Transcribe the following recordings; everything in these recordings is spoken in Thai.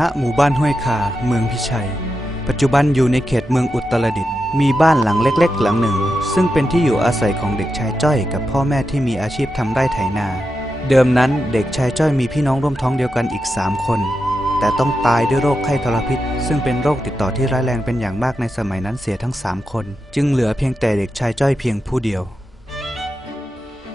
ณหมู่บ้านห้วยคา เมืองพิชัย ปัจจุบันอยู่ในเขตเมืองอุตรดิตถ์ มีบ้านหลังเล็กๆ หลังหนึ่ง ซึ่งเป็นที่อยู่อาศัยของเด็กชายจ้อยกับพ่อแม่ที่มีอาชีพทำไร่ไถนา เดิมนั้นเด็กชายจ้อยมีพี่น้องร่วมท้องเดียวกันอีก 3 คน แต่ต้องตายด้วยโรคไข้ทรพิษ ซึ่งเป็นโรคติดต่อที่ร้ายแรงเป็นอย่างมากในสมัยนั้นเสียทั้ง 3 คน จึงเหลือเพียงแต่เด็กชายจ้อยเพียงผู้เดียว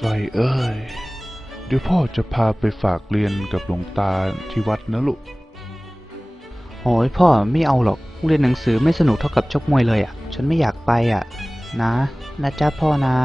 จ้อยเอ้ยเดี๋ยวพ่อจะพาไปฝากเรียนกับหลวงตาที่วัดนะลูก โอ้ยพ่อไม่เอาหรอกเรียนหนังสือไม่สนุกเท่ากับชกมวยเลยอะ ฉันไม่อยากไปอะ นะนะจ้าพ่อนะ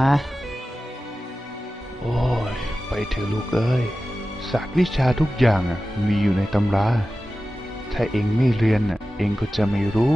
โอ้ย ไปเถอะลูกเอ้ยศาสตร์วิชาทุกอย่างอะ มีอยู่ในตำรา ถ้าเองไม่เรียนอะ เองก็จะไม่รู้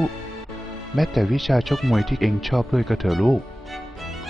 แม้แต่วิชาชกมวยที่เองชอบด้วยก็เถอะลูก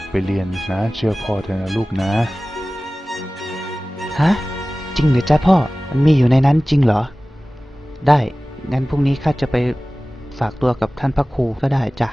ไปเรียนนะ เชื่อพ่อเถอะนะลูกนะ ฮะ จริงหรือจ้าพ่อ มันมีอยู่ในนั้นจริงเหรอ ได้ งั้นพรุ่งนี้ข้าจะไปฝากตัวกับท่านพระครูก็ได้จ้ะ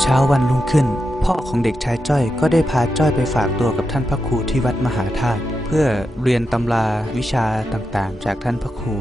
เช้าวันรุ่งขึ้น พ่อของเด็กชายจ้อยก็ได้พาจ้อยไปฝากตัวกับท่านพระครูที่วัดมหาธาตุเพื่อเรียนตำราวิชาต่างๆ จากท่านพระครู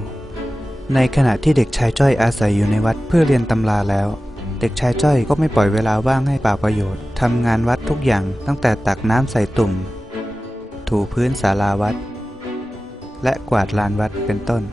ในขณะที่เด็กชายจ้อยอาศัยอยู่ในวัดเพื่อเรียนตำราแล้ว เด็กชายจ้อยก็ไม่ปล่อยเวลาว่างให้เปล่าประโยชน์ทำงานวัดทุกอย่างตั้งแต่ตักน้ำใส่ตุ่ม ถูพื้นศาลาวัด และกวาดลานวัดเป็นต้น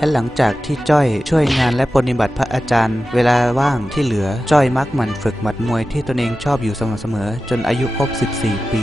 และหลังจากที่จ้อยช่วยงานและปฏิบัติพระอาจารย์ เวลาว่างที่เหลือจ้อยมักหมั่นฝึกหมัดมวยที่ตนเองชอบอยู่สม่ำเสมอ จนอายุครบ 14 ปี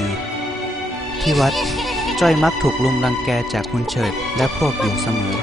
ที่วัดจ้อยมักถูกลุมรังแกจากคุณเฉิดและพวกอยู่เสมอ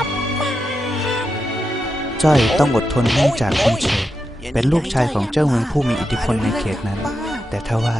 จ้อยต้องอดทนเนื่องจากคุณเฉิดเป็นลูกชายของเจ้าเมืองผู้มีอิทธิพลในเขตนั้น แต่ทว่า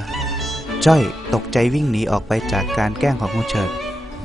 จ้อยตกใจวิ่งหนีออกไปจากการแกล้งของคุณเฉิด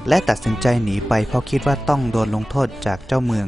และตัดสินใจหนีไปเพราะคิดว่าต้องโดนลงโทษจากเจ้าเมือง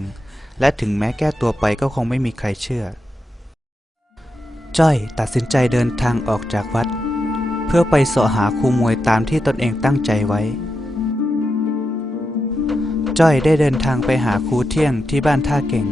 และถึงแม้แก้ตัวไปก็คงไม่มีใครเชื่อ จ้อยตัดสินใจเดินทางออกจากวัด เพื่อไปเสาะหาครูมวยตามที่ตนเองตั้งใจไว้ จ้อยได้เดินทางไปหาครูเที่ยงที่บ้านท่าเก่ง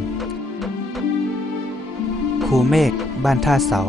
ครูเมฆบ้านท่าเสา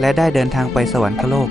และได้เดินทางไปสวรรคโลก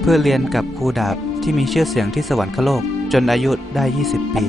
เพื่อเรียนกับครูดาบ ที่มีชื่อเสียงที่สวรรคโลก จนอายุได้ 20 ปี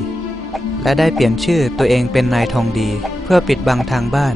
และได้เปลี่ยนชื่อตัวเองเป็นนายทองดี เพื่อปิดบังทางบ้าน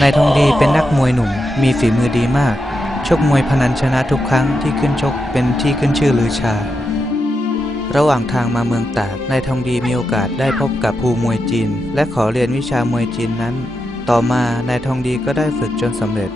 นายทองดีเป็นนักมวยหนุ่ม มีฝีมือดีมาก ชกมวยพนันชนะทุกครั้งที่ขึ้นชกเป็นที่ขึ้นชื่อลือชา ระหว่างทางมาเมืองตาก นายทองดีมีโอกาสได้พบกับครูมวยจีน และขอเรียนวิชามวยจีนนั้น ต่อมานายทองดีก็ได้ฝึกจนสำเร็จ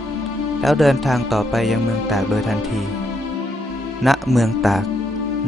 แล้วเดินทางต่อไปยังเมืองตากโดยทันที ณเมืองตาก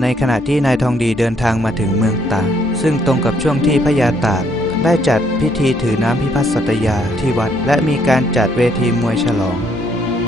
ในขณะที่นายทองดีเดินทางมาถึงเมืองตาก ซึ่งตรงกับช่วงที่พญาตากได้จัดพิธีถือน้ำพิพัฒน์สัตยาที่วัด และมีการจัดเวทีมวยฉลอง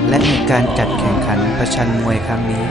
และมีการจัดแข่งขันประชันมวยครั้งนี้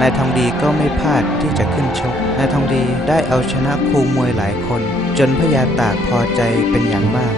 นายทองดีก็ไม่พลาดที่จะขึ้นชก นายทองดีได้เอาชนะครูมวยหลายคน จนพญาตากพอใจเป็นอย่างมาก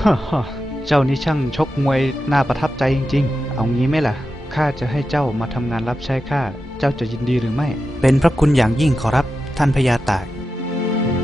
ฮ่าฮ่าเจ้านี่ช่างชกมวยน่าประทับใจจริง ๆ เอางี้ไหมล่ะ ข้าจะให้เจ้ามาทำงานรับใช้ข้า เจ้าจะยินดีหรือไม่ เป็นพระคุณอย่างยิ่งขอรับท่านพญาตาก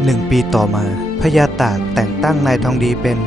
หนึ่งปีต่อมาพญาตากแต่งตั้งนายทองดีเป็น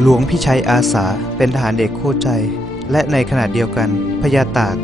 หลวงพิชัยอาสาเป็นทหารเอกคู่ใจ และในขณะเดียวกันพญาตาก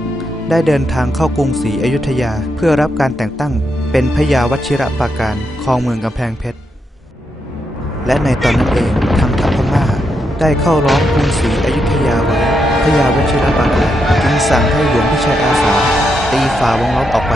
ได้เดินทางเข้ากรุงศรีอยุธยาเพื่อรับการแต่งตั้งเป็นพญาวชิระปาการครองเมืองกำแพงเพชร และในตอนนั้นเองทางทัพพม่าได้เข้าร้องกรุงศรีอยุธยาไว้ พญาวชิระปรากจึงสั่งให้หลวงพิชัยอาสา ตีฝ่าวงล้อมออกไป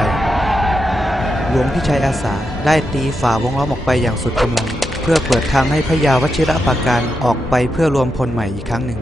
หลวงพิชัยอาสาได้ตีฝ่าวงล้อมออกไปอย่างสุดกำลัง เพื่อเปิดทางให้พญาวชิระปราการออกไปเพื่อรวมพลใหม่อีกครั้งหนึ่ง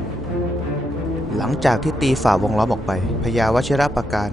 หลังจากที่ตีฝ่าวงล้อมออกไปพญาวชิระปราการ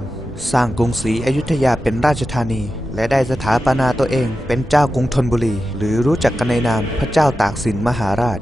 สร้างกรุงศรีอยุธยาเป็นราชธานี และได้สถาปนาตัวเองเป็นเจ้ากรุงธนบุรี หรือรู้จักกันในนามพระเจ้าตากสินมหาราช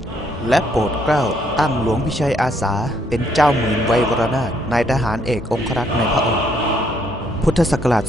และโปรดเกล้าตั้งหลวงพิชัยอาสา เป็นเจ้าหมื่นไวยวรนาถนายทหารเอกองครักษ์ในพระองค์ พุทธศักราช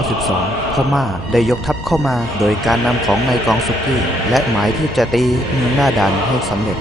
2312 พม่าได้ยกทัพเข้ามาโดยการนำของนายกองสุกี้ และหมายที่จะตีเมืองหน้าด่านให้สำเร็จ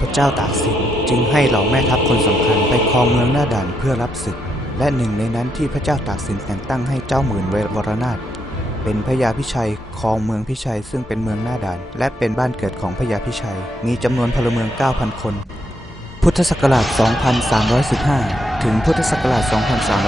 พระเจ้าตากสินจึงให้เหล่าแม่ทัพคนสำคัญไปครองเมืองหน้าด่านเพื่อรับศึก และหนึ่งในนั้นที่พระเจ้าตากสินแต่งตั้งให้เจ้าหมื่นไววรนาถ เป็นพญาพิชัยครองเมืองพิชัย ซึ่งเป็นเมืองหน้าด่าน และเป็นบ้านเกิดของพญาพิชัย มีจำนวนพลเมือง 9,000 คน พุทธศักราช 2315 ถึงพุทธศักราช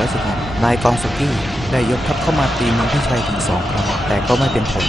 2316 นายกองสกี้ได้ยกทัพเข้ามาตีเมืองพิชัยถึงสองครั้ง แต่ก็ไม่เป็นผล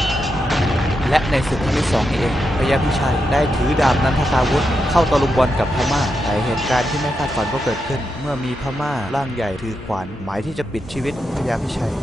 และในศึกครั้งที่สองเองพญาพิชัยได้ถือดาบนันทาวุธ เข้าตะลุมบอลกับพม่าแต่เหตุการณ์ที่ไม่คาดฝันก็เกิดขึ้น เมื่อมีพม่าร่างใหญ่ถือขวานหมายที่จะปิดชีวิตพญาพิชัย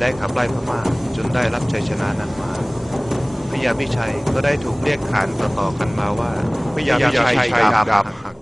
ได้ขับไล่พม่าจนได้รับชัยชนะนั้นมาพญาพิชัยก็ได้ถูกเรียกขานต่อๆกันมาว่าพญาพิชัยชัยดาบหัก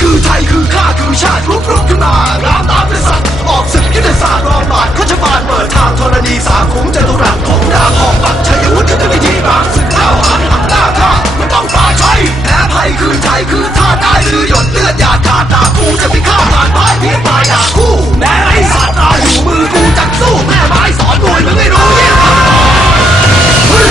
คือไทยคือข้าคือชาติรุกรุกขึ้นมารามตามเป็นสัตว ศึกยุทธศาสตร์รอบบาดขจบาลเปิดทางธรณีสามขุมจตุรัสของดาบของปักชัยวุฒิยุทธวิธีบางศึกข้าวหารหักหน้าข้าไม่ต้องฝ่าใช้แพ้ภัย